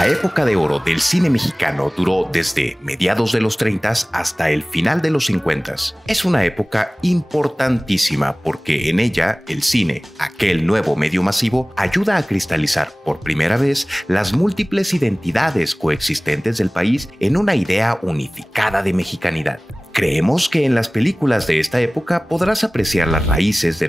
La época de oro del cine mexicano duró desde mediados de los 30 hasta el final de los 50. Es una época importantísima porque en ella el cine, aquel nuevo medio masivo, ayuda a cristalizar por primera vez las múltiples identidades coexistentes del país en una idea unificada de mexicanidad. Creemos que en las películas de esta época podrás apreciar las raíces de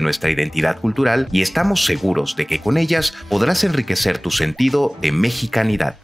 nuestra identidad cultural y estamos seguros de que con ellas podrás enriquecer tu sentido de mexicanidad.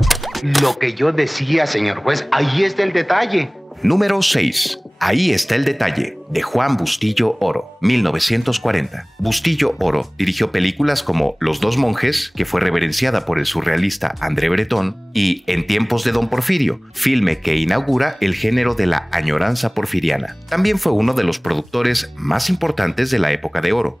Lo que yo decía, señor juez, ahí está el detalle. Número 6. Ahí está el detalle, de Juan Bustillo Oro, 1940. Bustillo Oro dirigió películas como Los dos monjes, que fue reverenciada por el surrealista André Breton, y En tiempos de Don Porfirio, filme que inaugura el género de la añoranza porfiriana. También fue uno de los productores más importantes de la época de oro,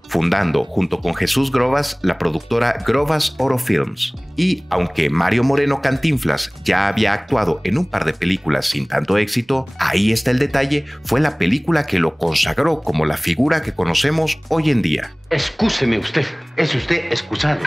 fundando junto con Jesús Grovas la productora Grovas Oro Films. Y aunque Mario Moreno Cantinflas ya había actuado en un par de películas sin tanto éxito, ahí está el detalle, fue la película que lo consagró como la figura que conocemos hoy en día. Excúseme usted, es usted excusado.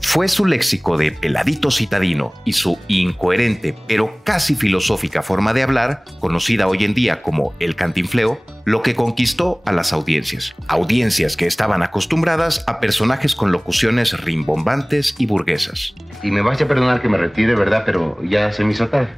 Fue su léxico de peladito citadino y su incoherente pero casi filosófica forma de hablar, conocida hoy en día como el cantinfleo, lo que conquistó a las audiencias. Audiencias que estaban acostumbradas a personajes con locuciones rimbombantes y burguesas. Y me vas a perdonar que me retire, ¿verdad? Pero ya se me hizo tarde.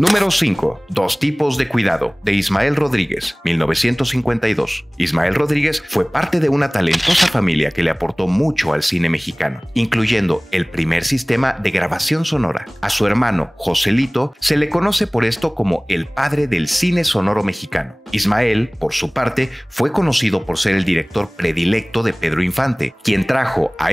Número 5. Dos tipos de cuidado, de Ismael Rodríguez, 1952. Ismael Rodríguez fue parte de una talentosa familia que le aportó mucho al cine mexicano, incluyendo el primer sistema de grabación sonora. A su hermano, Joselito, se le conoce por esto como el padre del cine sonoro mexicano. Ismael, por su parte, fue conocido por ser el director predilecto de Pedro Infante, quien trajo a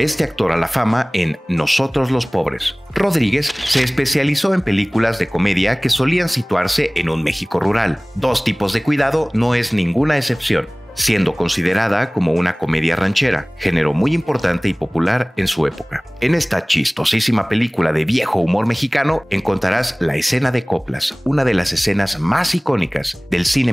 este actor a la fama en Nosotros los Pobres. Rodríguez se especializó en películas de comedia que solían situarse en un México rural. Dos tipos de cuidado no es ninguna excepción siendo considerada como una comedia ranchera, género muy importante y popular en su época. En esta chistosísima película de viejo humor mexicano encontrarás la escena de coplas, una de las escenas más icónicas del cine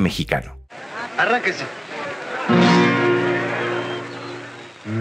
mexicano. Arránquese.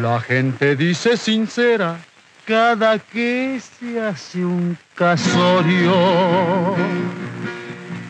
La gente dice sincera cada que se hace un casorio.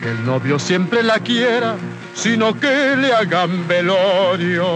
Que el novio siempre la quiera, sino que le hagan velorio.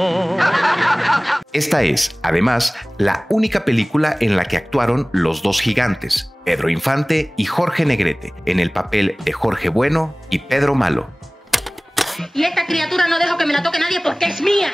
Esta es, además, la única película en la que actuaron los dos gigantes, Pedro Infante y Jorge Negrete, en el papel de Jorge Bueno y Pedro Malo. Y esta criatura no dejo que me la toque nadie porque es mía.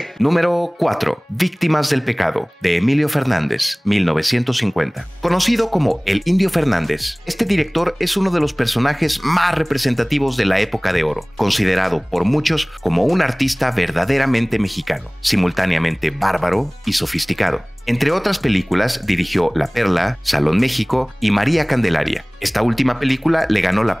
Número 4. Víctimas del pecado, de Emilio Fernández, 1950. Conocido como el Indio Fernández, este director es uno de los personajes más representativos de la época de oro, considerado por muchos como un artista verdaderamente mexicano, simultáneamente bárbaro y sofisticado. Entre otras películas, dirigió La Perla, Salón México y María Candelaria. Esta última película le ganó la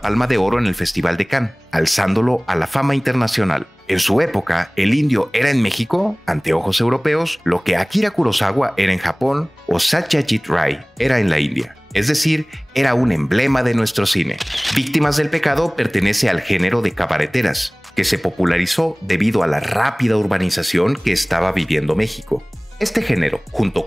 Palma de Oro en el Festival de Cannes, alzándolo a la fama internacional. En su época, el indio era en México, ante ojos europeos, lo que Akira Kurosawa era en Japón o Satyajit Ray era en la India. Es decir, era un emblema de nuestro cine. Víctimas del Pecado pertenece al género de cabareteras, que se popularizó debido a la rápida urbanización que estaba viviendo México. Este género, junto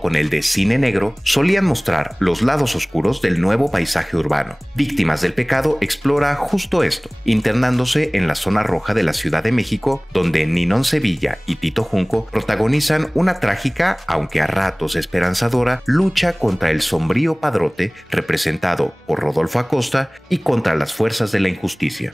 con el de cine negro, solían mostrar los lados oscuros del nuevo paisaje urbano. Víctimas del Pecado explora justo esto, internándose en la zona roja de la Ciudad de México, donde Ninón Sevilla y Tito Junco protagonizan una trágica, aunque a ratos esperanzadora, lucha contra el sombrío padrote representado por Rodolfo Acosta y contra las fuerzas de la injusticia.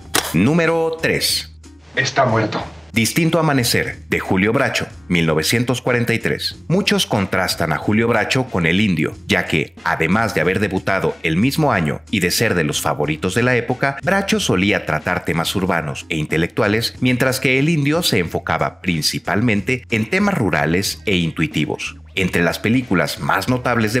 Número 3. Está muerto. Distinto Amanecer, de Julio Bracho, 1943. Muchos contrastan a Julio Bracho con el indio, ya que, además de haber debutado el mismo año y de ser de los favoritos de la época, Bracho solía tratar temas urbanos e intelectuales, mientras que el indio se enfocaba principalmente en temas rurales e intuitivos. Entre las películas más notables de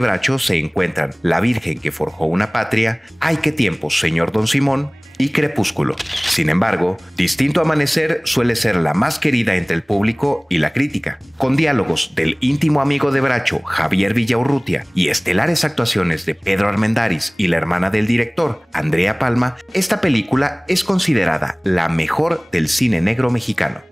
Bracho se encuentran La Virgen que forjó una patria, Ay qué tiempos, señor Don Simón y Crepúsculo. Sin embargo, Distinto Amanecer suele ser la más querida entre el público y la crítica. Con diálogos del íntimo amigo de Bracho, Javier Villaurrutia, y estelares actuaciones de Pedro Armendáriz y la hermana del director, Andrea Palma, esta película es considerada la mejor del cine negro mexicano.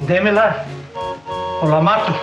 Démela o la mato.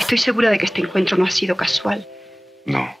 Estoy segura de que este encuentro no ha sido casual. No,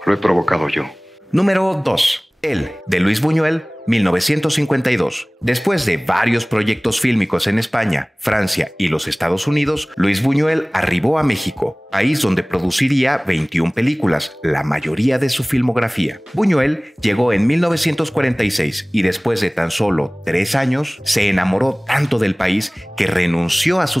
lo he provocado yo. Número 2. El, de Luis Buñuel, 1952. Después de varios proyectos fílmicos en España, Francia y los Estados Unidos, Luis Buñuel arribó a México, país donde produciría 21 películas, la mayoría de su filmografía. Buñuel llegó en 1946 y después de tan solo tres años, se enamoró tanto del país que renunció a su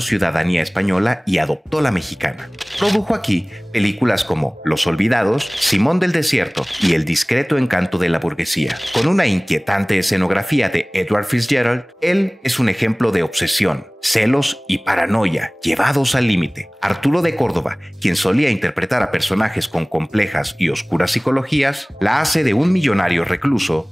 ciudadanía española y adoptó la mexicana. Produjo aquí películas como Los Olvidados, Simón del Desierto y El discreto encanto de la burguesía, con una inquietante escenografía de Edward Fitzgerald, él es un ejemplo de obsesión, celos y paranoia llevados al límite. Arturo de Córdoba, quien solía interpretar a personajes con complejas y oscuras psicologías, la hace de un millonario recluso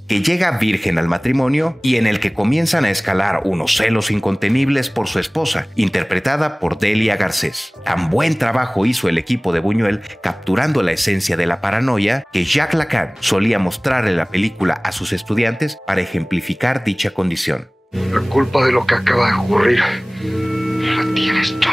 que llega virgen al matrimonio y en el que comienzan a escalar unos celos incontenibles por su esposa, interpretada por Delia Garcés. Tan buen trabajo hizo el equipo de Buñuel capturando la esencia de la paranoia que Jacques Lacan solía mostrar en la película a sus estudiantes para ejemplificar dicha condición. La culpa de lo que acaba de ocurrir la tienes tú.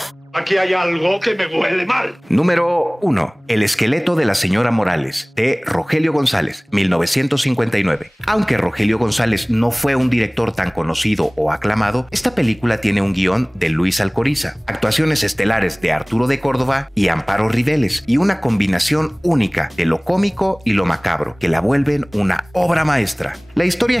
Aquí hay algo que me huele mal. Número 1. El esqueleto de la señora Morales, de Rogelio González, 1959. Aunque Rogelio González no fue un director tan conocido o aclamado, esta película tiene un guion de Luis Alcoriza, actuaciones estelares de Arturo de Córdoba y Amparo Riveles, y una combinación única de lo cómico y lo macabro, que la vuelven una obra maestra. La historia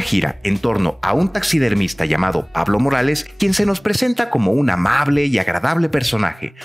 gira en torno a un taxidermista llamado Pablo Morales, quien se nos presenta como un amable y agradable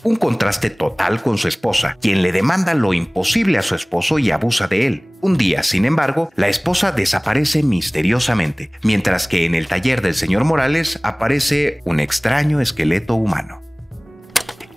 un contraste total con su esposa, quien le demanda lo imposible a su esposo y abusa de él. Un día, sin embargo, la esposa desaparece misteriosamente, mientras que en el taller del señor Morales aparece un extraño esqueleto humano.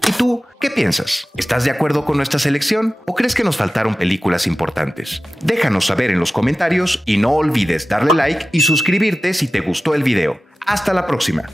¿Y tú qué piensas? ¿Estás de acuerdo con nuestra selección o crees que nos faltaron películas importantes? Déjanos saber en los comentarios y no olvides darle like y suscribirte si te gustó el video. Hasta la próxima.